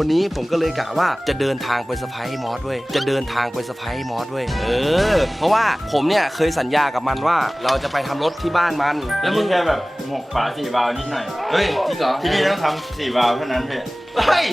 วันนี้ผมก็เลยกะว่าจะเดินทางไปสะพายมอสด้วย จะเดินทางไปสะพายมอสด้วย เออ เพราะว่าผมเนี่ยเคยสัญญากับมันว่า เราจะไปทำรถที่บ้านมัน แล้วมึงแค่แบบหมกฝาสี่วาล์วนิดหน่อย เฮ้ยจริงเหรอ ที่นี่ต้องทำสี่วาล์วเท่านั้นเพ่ เฮ้ย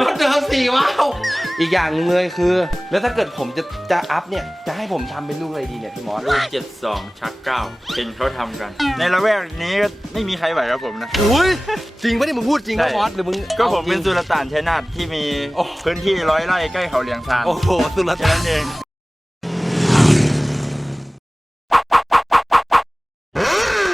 รถเดิมสี่ว้าวอีกอย่างหนึงเลยคือ แล้วถ้าเกิดผมจะจะอัพเนี่ย จะให้ผมทำเป็นลูกอะไรดีเนี่ยพี่มอสลูกเจ็ดสองชักเก้าเห็นเขาทำกัน ในละแวกนี้ก็ไม่มีใครไหวกับผมนะ อุ้ยจริงปะเนี่ยมึงพูดจริงใช่ปะมอสหรือมึงก็ผมอาจริงเป็นสุลต่านชัยนาทที่มีโอ้พื้นที่ร้อยไร่ใกล้เขาเหลียงซานโอ้โหสุดละ แค่นั้นเอง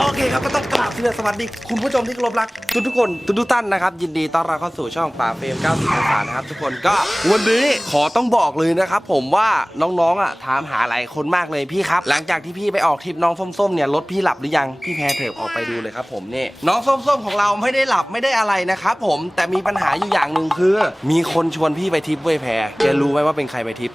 โอเคครับก็ต้องกราบสวัสดี คุณผู้ชมที่เคารพรัก ทุกทุกๆคนทุกทุกๆท่านนะครับ ยินดีต้อนรับเข้าสู่ช่องป่าเฟรม90องศานะครับ ทุกคนก็วันนี้ขอต้องบอกเลยนะครับผมว่าน้องๆอะถามหาหลายคนมากเลยพี่ครับ หลังจากที่พี่ไปออกทริปน้องส้มๆเนี่ยรถพี่หลับหรือยังพี่แพรเถิบออกไปดูเลยครับผมนี่น้องส้มๆของเราไม่ได้หลับไม่ได้อะไรนะครับผมแต่มีปัญหาอยู่อย่างหนึ่งคือ มีคนชวนพี่ไปทริปเว้ยแพรแกรู้ไหมว่าเป็นใครไปทริป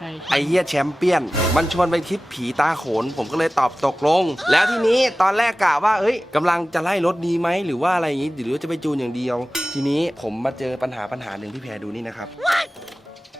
ใช่ไอเฮียแชมเปี้ยน มันชวนไปทริปผีตาโขน ผมก็เลยตอบตกลง แล้วทีนี้ตอนแรกกะว่าเอ้ยกำลังจะไล่รถดีไหมหรือว่าอะไรอย่างงี้หรือว่าจะไปจูนอย่างเดียว ทีนี้ผมมาเจอปัญหาปัญหาหนึ่งพี่แพรดูนี่นะครับ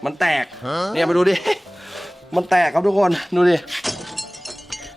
มันแตกเนี่ยมาดูดิ มันแตกครับทุกคนดูดิ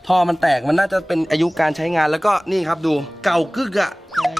ท่อมันแตกมันน่าจะเป็นอายุการใช้งานแล้วก็นี่ครับดูเก่ากึกอะ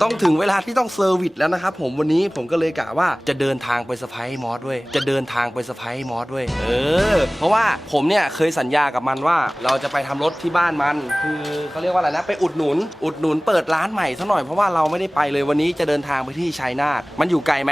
ต้องถึงเวลาที่ต้องเซอร์วิสแล้วนะครับผมวันนี้ผมก็เลยกะว่าจะเดินทางไปสะพายมอสด้วย จะเดินทางไปสะพายมอสด้วย เออ เพราะว่าผมเนี่ยเคยสัญญากับมันว่า เราจะไปทำรถที่บ้านมัน คือเขาเรียกว่าอะไรนะไปอุดหนุน อุดหนุนเปิดร้านใหม่ซะหน่อยเพราะว่าเราไม่ได้ไปเลยวันนี้จะเดินทางไปที่ชัยนาทมันอยู่ไกลไหม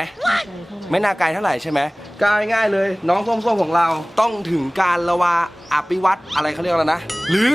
ไม่น่าไกลเท่าไหร่ใช่ไหมก็ง่ายๆเลย น้องส้มๆของเราต้องถึงการละวาอภิวัตอะไรเขาเรียกอะไรนะ หรือ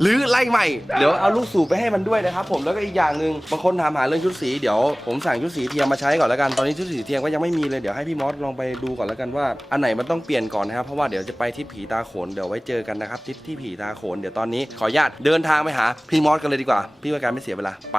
หรือไล่ใหม่ เดี๋ยวเอาลูกสูบไปให้มันด้วยนะครับผมแล้วก็อีกอย่างหนึ่งบางคนถามหาเรื่องชุดสีเดี๋ยวผมสั่งชุดสีเทียมมาใช้ก่อนแล้วกันตอนนี้ชุดสีเทียมก็ยังไม่มีเลยเดี๋ยวให้พี่มอสลองไปดูก่อนแล้วกันว่าอันไหนมันต้องเปลี่ยนก่อนนะครับเพราะว่าเดี๋ยวจะไปที่ผีตาโขนเดี๋ยวไว้เจอกันนะครับที่ที่ผีตาโขนเดี๋ยวตอนนี้ขออนุญาตเดินทางไปหาพี่มอสกันเลยดีกว่า พี่ว่าการไม่เสียเวลาไป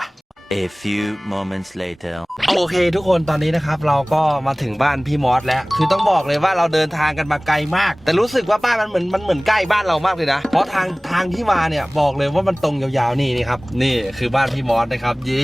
A few moments later. โอเคทุกคนตอนนี้นะครับ เราก็มาถึงบ้านพี่มอสแล้ว คือต้องบอกเลยว่าเราเดินทางกันมาไกลมาก แต่รู้สึกว่าบ้านมันเหมือนมันเหมือนใกล้บ้านเรามากเลยนะ เพราะทางทางที่มาเนี่ยบอกเลยว่ามันตรงยาวๆนี่นี่ครับนี่คือบ้านพี่มอสนะครับเย้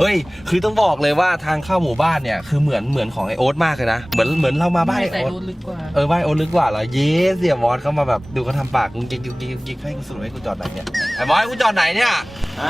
เฮ้ยคือต้องบอกเลยว่าทางเข้าหมู่บ้านเนี่ยคือเหมือนเหมือนของไอโอ๊ตมากเลยนะเหมือนเหมือนเรามาบ้านไอแต่โอ๊ตรูลึกกว่าเออบ้านไอโอ๊ตลึกกว่าเหรอเย้เสียมอสเข้ามาแบบดูเขาทำปากกุ๊กกิ๊กกุ๊กกิ๊กกุ๊กกิ๊กให้กูสรุปให้กูจอดไหนเนี่ยไอ้มอสให้กูจอดไหนเนี่ย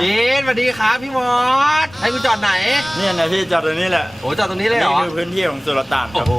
เย้สวัสดีครับพี่มอสให้กูจอดไหนเนี่ยนะพี่จอดตรงนี้แหละโอ้จอดตรงนี้เลยเหรนี่อ คือพื้นที่ของสุลต่านครับ โอ้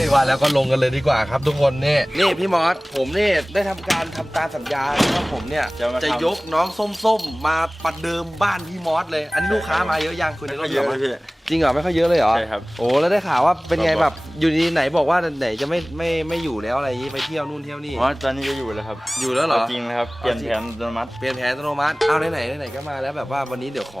ยว่าแล้วก็ลงกันเลยดีกว่าครับทุกคนนี่นี่พี่มอสผมนี่ได้ทำการทำตามสัญญาว่าผมเนี่ยจะมาทำจะยกน้องส้มๆ มาประเดิมบ้านพี่มอสเลย อันนี้ลูกค้ามาเยอะยังคุณไม่ได้ค่อยเยเยอะอะไหมเลยพี่ จริงเหรอไม่ค่อยเยอะเลยเหรอใช่ครับโอ้แล้วได้ข่าวว่าเป็นไงบอกแบบอยู่ดีไหนบอกว่าไหนจะไม่ไม่ไม่อยู่แล้วอะไรอย่างงี้ไปเที่ยวนู่นเที่ยวนี่เพราะตอนนี้จะอยู่แล้วครับอยู่แล้วเหรอาจริงนะครับเปลี่ยนแผนอัตโนมัติเปลี่ยนแผนอัตโนมัติเอาไหนไหนไหนๆก็มาแล้วแบบว่าวันนี้เดี๋ยวขอ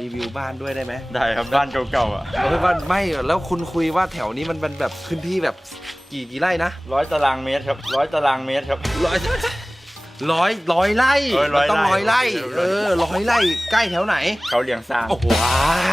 รีวิวบ้านด้วยได้ไหมได้ครับบ้านเก่าๆอะเฮ้ยบ้านไม่แล้วคุณคุยว่าแถวนี้มันเป็นแบบพื้นที่แบบกี่กี่ไร่นะร้อยตารางเมตรครับร้อยตารางเมตรครับร้อยร้อยร้อยไร่เออร้มัอนยต้องไร่ร้อยไร่เอเอออร้อยไร่ใกล้แถวไหนเขาเหลียงซานโอ้โห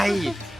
ย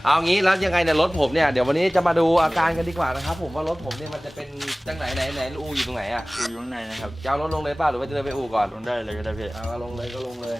เอางี้แล้วยังไงเนี่ยรถผมเนี่ยเดี๋ยววันนี้จะมาดูอาการกันดีกว่านะครับผมว่ารถผมเนี่ยมันจะเป็นจังไหนไหนไหนอูอยู่ตรงไหนอะอยู่ข้างในนะครับจะเอารถลงเลยเปล่าหรือว่าจะเดินไปอูก่อนลงได้เลยก็ได้พี่เอาลงเลยก็ลงเลย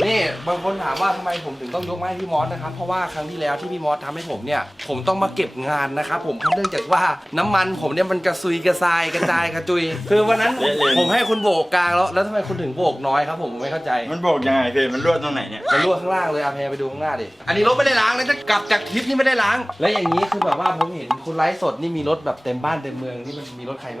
นี่บางคนถามว่าทำไมผมถึงต้องยกไมาให้พี่มอสนะครับ เพราะว่าครั้งที่แล้วที่พี่มอสทำให้ผมเนี่ยผมต้องมาเก็บงานนะครับผมเพราะเนื่องจากว่าน้ำมันผมเนี่ยมันกระซุยกระซายกระจายกระจุย คือวันนั้นเละเลย ผมให้คุณโบกกลางแล้วแล้วทำไมคุณถึงโบกน้อยครับผมผมไม่เข้าใจ มันโบกยังไงพี่มันรั่วตรงไหนเนี่ยมันรั่วข้างล่างเลยอาเพไปดูข้างหน้าดิ อันนี้รถไม่ได้ล้างนะจะกลับจากทริปนี่ไม่ได้ล้าง แล้วอย่างนี้คือแบบว่าผมเห็นคุณไลฟ์สดนี่มีรถแบบเต็มบ้านเต็มเมืองนี่มันมีรถใครบ้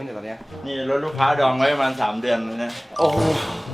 างเนี่ยตอนเนี้ย นี่รถลูกค้าดองไว้ประมาณ 3 เดือนแล้วนะ โอ้โห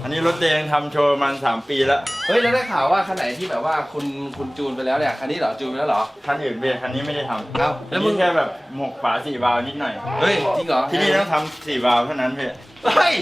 อันนี้รถเองทำโชว์ประมาณ 3 ปีแล้วเฮ้ยแล้วได้ข่าวว่าคันไหนที่แบบว่าคุณคุณจูนไปแล้วเนี่ยคันนี้เหรอจูนไปแล้วเหรอ คันอื่นพี่คันนี้ไม่ได้ทำเอ้าแล้แล้ววมึมึงง แค่แบบหมกฝาสี่วาล์วนิดหน่อย เฮ้ยจริงเหรอที่นี่ต้องทำสี่วาล์วเท่านั้นพี่เฮ้ย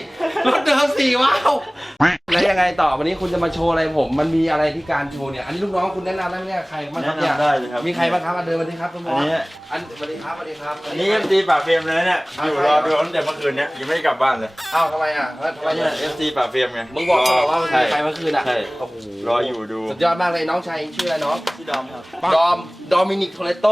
รถเดิมสี่ว้าวแล้ว ยังไงต่อวันนี้คุณจะมาโชว์อะไรผม มันมีอะไรที่การโชว์เนี่ยอันนี้ลูกน้องคุณแนะนำได้ไหมเนี่ยใครบ้างครับแนะเนี่ยนำได้เลยครับมีใครบ้างครับมาเดินมาดิครับคุณหมอัอนนี้ อันสวัสดีครับสวัสดีครับอันนี้เอฟซีป่าเฟรมเลยเนี่ยอยู่รอดูตั้งแต่เมื่อคืนเนี้ยยังไม่ได้กลับบ้านเลยเอ้าทำไมอะแล้วทำไมอันเนี่เนี้ยเอฟซีป่าเฟรมไงมึงบอกเขาบอกว่ามันใช่มีใครเมื่อคืนอะใช่โอ้โหรออยู่ดูสุดยอดมากเลยน้องชายเองชื่ออะไรน้องพี่ดอมครับดอมดอมินิกโทเลโต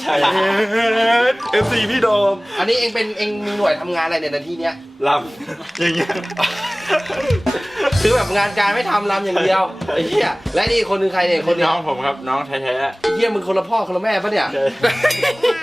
ใช่เอฟซีพี่ดอมอันนี้เองเป็นเองมีหน่วยทำงานอะไรเนี่ยในที่เนี้ยลำอย่างเงี้ย คือแบบงานการไม่ทำรำอย่างเดียวไอ้เหี้ยและนี่คนหนึงใครเนี่ยคนหนึงน้องผมครับน้องแท้ไอ้เหี้ยมึงคนละพ่อคนละแม่ปะเนี่ยใช่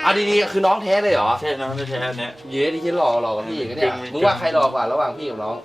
เอาดีๆคือน้องแท้เลยเหรอๆใช่น้องแท้ๆเนี่ย เย้ที่เหี้ยหล่อหล่อกับพี่อีกนะเนี่ยจริงๆมึงว่าใครหล่อกว่าระหว่างพี่กับน้อง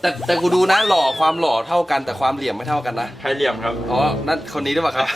แต่แต่กูดูนะหล่อความหล่อเท่ากันแต่ความเหลี่ยมไม่เท่ากันนะ ใครเหลี่ยมครับ อ๋อ นั่นคนนี้หรือเปล่าครับ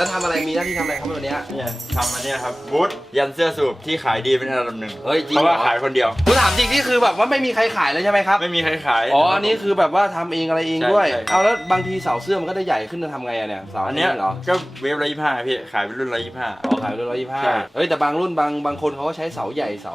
แล้วทำอะไรมีหน้าที่ทำอะไรครับวันเนี้ย เนี่ยทำมาเนี่ยครับบูธยันเสื้อสูบที่ขายดีเป็นอันดับหนึ่งเฮ้ยจริงเพราะว่าเหรอ ขายคนเดียว กูถามจริงนี่คือแบบว่าไม่มีใครขายเลยใช่ไหมครับ ไม่มีใครขาย อ๋ออันนี้คือแบบว่าทำเองอะไรเองใช่ด้วย ใช่ครับเอาแล้วบางทีเสาเสื้อมันก็ได้ใหญ่ขึ้นจะทำไงอะเนี่ยเสาอันเนี้ยเหรอก็เวฟร้อยยี่ห้าพี่ขายเป็นรุ่นร้อยยี่ห้า อ๋อขายด้วยร้อยยี่ห้าใช่ เฮ้ยแต่บางรุ่นบางบางคนเขาก็ใช้เสาใหญ่เสา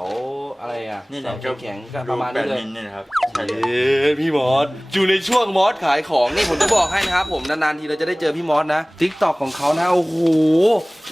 อะไรอะนี่เสาเนี่ยก็แข็งๆก็ประมาณแปนี้ดเลยมิลนี่นะครับใช่เลย เอ้พี่มอสอยู่ในช่วงมอสขายของนี่ผมจะบอกให้นะครับผมนานๆทีเราจะได้เจอพี่มอสนะทิกตอกของเขานะโอ้โห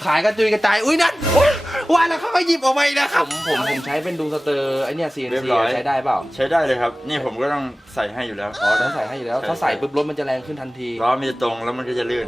ขายกระจุยกระจายอุ้ยนั่นโอ๊ยว่าแล้วเขาก็หยิบออกมาอีกนะครับ ผมผมผมใช้เป็นดูสเตอร์ไอเนี่ย CNC ใช้ได้เปล่าใช้ได้เลยครับ นี่ผมก็ต้องใส่ให้อยู่แล้วอ๋อต้องใส่ให้อยู่แล้วใช่ถ้าใส่ปุ๊บรถมันจะแรงขึ้นทันที ล้อมันจะตรงแล้วมันก็จะลื่น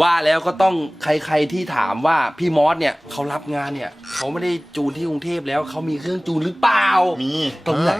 ว่าแล้วก็ต้องใครๆที่ถามว่าพี่มอสเนี่ยเขารับงานเนี่ยเขาไม่ได้จูนที่กรุงเทพแล้วเขามีเครื่องจูนหรือเปล่า มีตรงไหน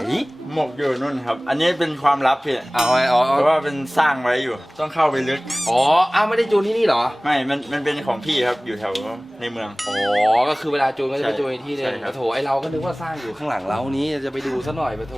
หมกอยู่นู่นครับ อันนี้เป็นความลับพี่เอาไว้อ๋อเพราะว่าเป็นสร้างไว้อยู่ ต้องเข้าไปลึกอ๋ออ้าวไม่ได้จูนที่นี่เหรอ ไม่ มันมันเป็นของพี่ครับอยู่แถวในเมืองอ๋อก็คือเวลาจูนก็จะไปใช่จูนในที่นึงใช่ครับปะโถไอเราก็นึกว่าสร้างอยู่ข้างหลังเรานี้จะไปดูซะหน่อยปะโถ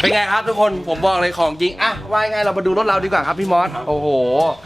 เป็นไงครับทุกคนผมบอกเลยของจริงอะว่ายังไงเรามาดูรถเราดีกว่าครับพี่มอสโอ้โห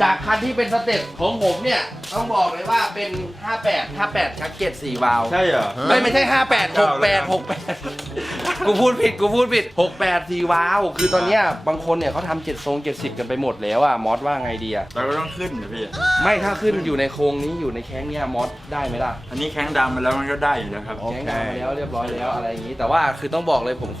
จากคันที่เป็นสเต็ปของผมเนี่ยต้องบอกเลยว่าเป็น 58 58ชักเก็ต4วาล์วใช่เหรอ ไม่ไม่ใช่ 58 68 68 กูพูดผิดกูพูดผิด 68 4วาล์วคือตอนเนี้ยบางคนเนี่ยเขาทำ7ทรง 70 กันไปหมดแล้วอะมอสว่าไงดีอะเราก็ต้องขึ้นนะพี่ ไม่ถ้าขึ้นอยู่ในโครงนี้อยู่ในแข้งเนี่ยมอสได้ไหมล่ะ อันนี้แข้งดำมาแล้วมันก็ได้อยู่แล้วครับแจ้งดาวมาแล้วเรียบร้อยแล้วอะไรอย่างนี้ แต่ว่าคือต้องบอกเลยผมข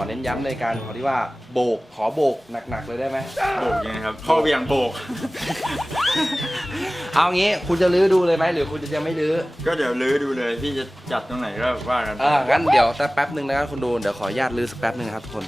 อเน้นย้ำในการขอที่ว่าโบกขอโบกหนักๆเลยได้ไหม โบกยังไงครับข้อเบี่ยงโบก เอางี้คุณจะลื้อดูเลยไหมหรือคุณจะยังไม่ลื้อก็เดี๋ยวลื้อดูเลยพี่จะจัดตรงไหนก็ว่ากันเอองั้นเดี๋ยวแป๊บหนึ่งนะครับคุณดูเดี๋ยวขออนุญาตลื้อสักแป๊บหนึ่งครับทุกคน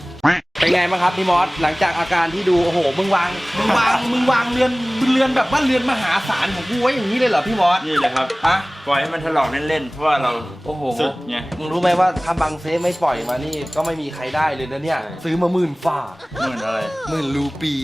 เป็นไงบ้างครับพี่มอสหลังจากอาการที่ดูโอ้โหมึงวางมึงวางมึงวางเรือน เรือนแบบว่าเรือนมหาศาลของกูไว้อย่างนี้เลยเหรอพี่มอสนี่แหละครับฮะปล่อยให้มันถลอกเล่นๆเพราะว่าเราโอ้โหสุดไงมึงรู้ไหมว่าถ้าบังเซฟไม่ปล่อยมานี่ก็ไม่มีใครได้เลยนะเนี่ยใช่ซื้อมาหมื่นฝ่าเหมือนอะไรหมื่นรูปี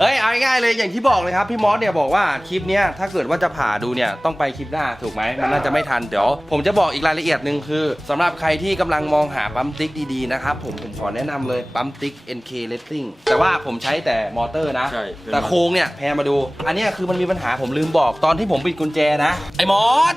เฮ้ยเอาง่ายๆเลยอย่างที่บอกเลยครับพี่มอสเนี่ยบอกว่าคลิปเนี้ยถ้าเกิดว่าจะผ่าดูเนี่ยต้องไปคลิปหน้าถูกไหมมันน่าจะไม่ทันเดี๋ยวผมจะบอกอีกรายละเอียดหนึ่งคือสำหรับใครที่กำลังมองหาปั๊มติ๊กดีๆนะครับผมผมขอแนะนำเลยปั๊มติ๊ก NK Racing แต่ว่าผมใช้แต่มอเตอร์นะใช่เป็นแต่โครงเนี่ยแพรมาดู อันเนี้ยคือมันมีปัญหาผมลืมบอกตอนที่ผมปิดกุญแจนะ ไอ้มอส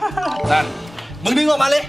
นั่นมึงดึงออกมาเลย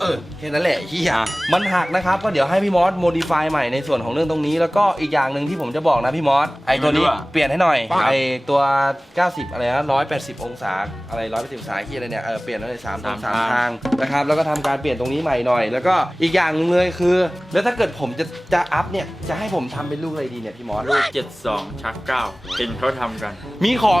เอ้าเออแค่นั้นแหละเฮียมันหักนะครับ ก็เดี๋ยวให้พี่มอสโมดิฟายใหม่ในส่วนของเรื่องตรงนี้ แล้วก็อีกอย่างหนึ่งที่ผมจะบอกนะพี่มอสไอตัวนี้ไม่รู้อะเปลี่ยนให้หน่อยไอตัว 90 อะไรนะ180 องศาอะไร180องศาที่อะไรเนี่ยเออเปลี่ยนให้เลย3ามตรงสามทางนะครับแล้วก็ทำการเปลี่ยนตรงนี้ใหม่หน่อย แล้วก็อีกอย่างหนึงเลยคือ แล้วถ้าเกิดผมจะจะอัพเนี่ยจะให้ผมทำเป็นลูกอะไรดีเนี่ยพี่มอสลูก72ชัก9เห็นเขาทำกัน มีของ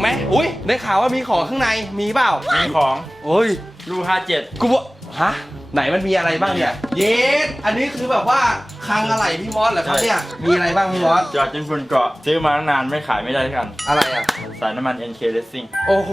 ไหมอุ้ยได้ข่าวว่ามีของข้างในมีเปล่ามีของโอ้ยลูก57กูบอก ฮะไหนมันมีอะไรบ้างเนี่ยเยสอันนี้คือแบบว่าคลังอะไรพี่มอสเหรอครับเนี่ยมีอะไรบ้างพี่มอสจอดจนฝุ่นเกาะซื้อมาตั้งนานไม่ขายไม่ได้กัน อะไรอะสายน้ำมัน NK Racing โอ้โห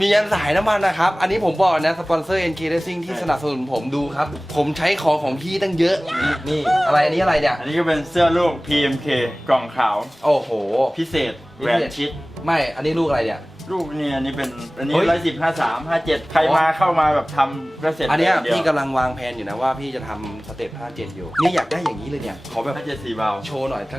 มียันสายน้ำมันนะครับ อันนี้ผมบอกนะสปอนเซอร์ NK Racing ที่ใช่สนับสนุนผมดูครับ ผมใช้ของของพี่ตั้งเยอะนี่นี่อะไรอันนี้อะไรเนี่ย อันนี้ก็เป็นเสื้อลูก PMK กล่องขาว โอ้โห พิเศษพิแหวเศษนชิด ไม่ อันนี้ลูกอะไรเนี่ย ลูกเนี่ยอันนี้เป็นอันนี้เฮ้ย ร้อยสิบห้าสามห้าเจ็ดใครมาเข้ามาแบบทำก็เสร็จอันเนี้ยเดียวพี่กำลังวางแผนอยู่นะว่าพี่จะทำสเต็ป57 อยู่ นี่อยากได้อย่างนี้เลยเนี่ย ขอแบบห้าเจ็ดสี่เบาโชว์หน่อยสั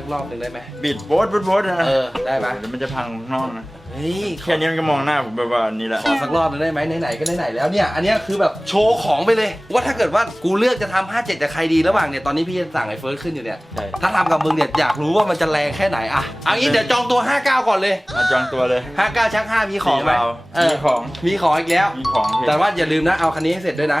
กรอบหนึ่งได้ไหมบิดโบ๊ทโบ๊ทโบ๊ทนะเออ ได้ไหมเดี๋ยวมันจะพังนอกนะ เฮ้ยแค่นี้มันก็มองหน้าผมแบบว่านี่แหละ ขอสักรอบหนึงได้ไหมไหนๆก็ไหนๆแล้วเนี่ยอันเนี้ยคือแบบโชว์ของไปเลย ว่าถ้าเกิดว่ากูเลือกจะทำ57จะใครดีระหว่างเนี่ยตอนนี้พี่จะสั่งไอ้เฟิร์สขึ้นอยู่เนี่ยใช่ ถ้าทำกับมึงเนี่ยอยากรู้ว่ามันจะแรงแค่ไหนอะเอางี้เดี๋ยวจองตัว 59 ก่อนเลย มาจองตัวเลย59ชัก5มีของไหมสี่เบาเออมีของมีของอีกแล้ว มีของพี่แต่ว่าอย่าลืมนะเอาคันนี้ให้เสร็จด้วยนะ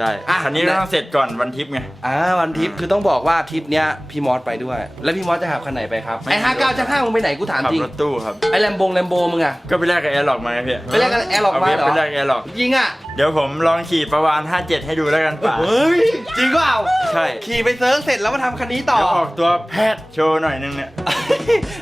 ได้อะคันนี้ก็ต้องเสร็จก่อนวันทิปไง อ่าวันทริปคือต้องบอกว่าทริปเนี้ยพี่มอสไปด้วย แล้วพี่มอสจะขับคันไหนไปครับไม่ไอ้59ชัก5มึงไปไหนกูถามขับจริงรถตู้ครับไอ้แลมบงแลมโบมึงอะก็ไปแลกกับแอร์ล็อกมาไงพี่ไปแลกกับแอร์ล็อกมาเหรอไปแลกกับแอร์ล็อกยิงอะเดี๋ยวผมลองขี่ประวาน57 ให้ดูแล้วกันป่ะเฮ้ยจริงเปล่าใช่ ขี่ไปเซิร์ฟเสร็จแล้วมาทำคันนี้ต่อเดี๋ยวออกตัวแพทย์โชว์หน่อยนึงเนี่ย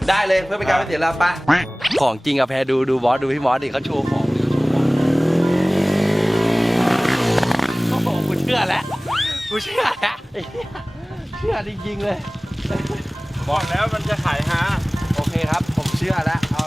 ได้เลยเพื่อเป็นการไม่เสียเวลาปะของจริงอะแพรดูดูบอสดูพี่มอสดิเขาโชว์ของดิเขาโชว์ของโอ้โหกูเชื่อแล้วกูเชื่อแล้วไอ้เหี้ยเชื่อจริงๆเลย บอกแล้วมันจะขายฮาโอเคครับ ผมเชื่อแล้ว เอา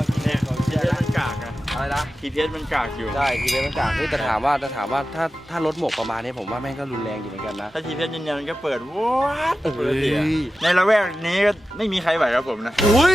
จริงเนี่ยผมทีเชื่อเพชแล้วมันกากอะอะไรนะทีเพชมันกากอยู่ ใช่ทีเบมันกากเฮ้ยแต่ถามว่าแต่ถามว่าถ้าถ้ารถหมกประมาณนี้ผมว่าแม่งก็รุนแรงอยู่เหมือนกันนะถ้าทีเพชรเนียนๆมันก็เปิดวัดเอ้ยเปิดเสียในละแวกนี้ก็ไม่มีใครไหวกับผมนะ อุ้ย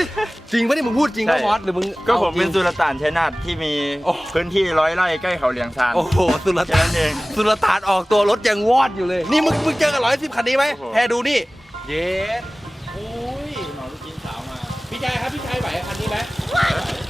จริงปะเนี่ยมึงพูดจริงใช่ ปะมอสหรือมึงก็ผมอาจริเป็นงสุลต่านชัยนาทที่มีโอ้พื้นที่ร้อยไร่ใกล้เขาเหลียงซานโอ้โหสุลแค่ต่านนั้นเอง สุลต่านออกตัวรถยังวอดอยู่เลย นี่มึงมึงเจอกับร้อยสิบคันนี้ไหมโอ้โห แพรดูนี่เย็ดอุ้ยหนอนลูกชิ้นสาวมาพี่ชายครับพี่ชายไหวกับคันนี้ไหมพี่พี่ชาย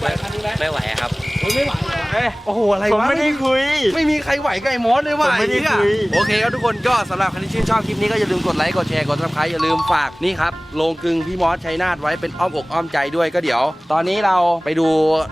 ไหวกับคันนี้ไหมไม่ไหวครับโอ้ยไม่ไหวเหรอเอ้ยโอ้โห อะไรผมวะไม่ได้คุย ไม่มีใครไหวกับไอ้มอสเลยว่ะผมไม่ได้อ้เหี้คุย โอเคครับทุกคนก็สำหรับใครที่ชื่นชอบคลิปนี้ก็อย่าลืมกดไลค์ กดแชร์ กดซับสไครต์อย่าลืมฝากนี่ครับโลงกึงพี่มอสชัยนาทไว้เป็นอ้อมอกอ้อมใจด้วยก็เดี๋ยว ตอนนี้เราไปดู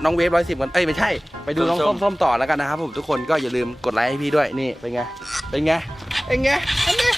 น้องเวฟร้อยสิบกัน เอ้ยไม่ใช่ ไปดูน้องส้มส้มต่อแล้วกันนะครับผมทุกคนก็อย่าลืมกดไลค์ให้พี่ด้วยนี่เป็นไง เป็นไงเป็นไงอันนี้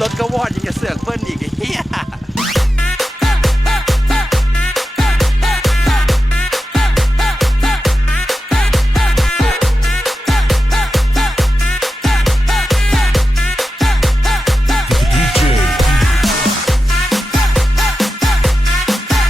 รถก็วอดยังจะเสือกเบิ้ลอีกไอ้เหี้ย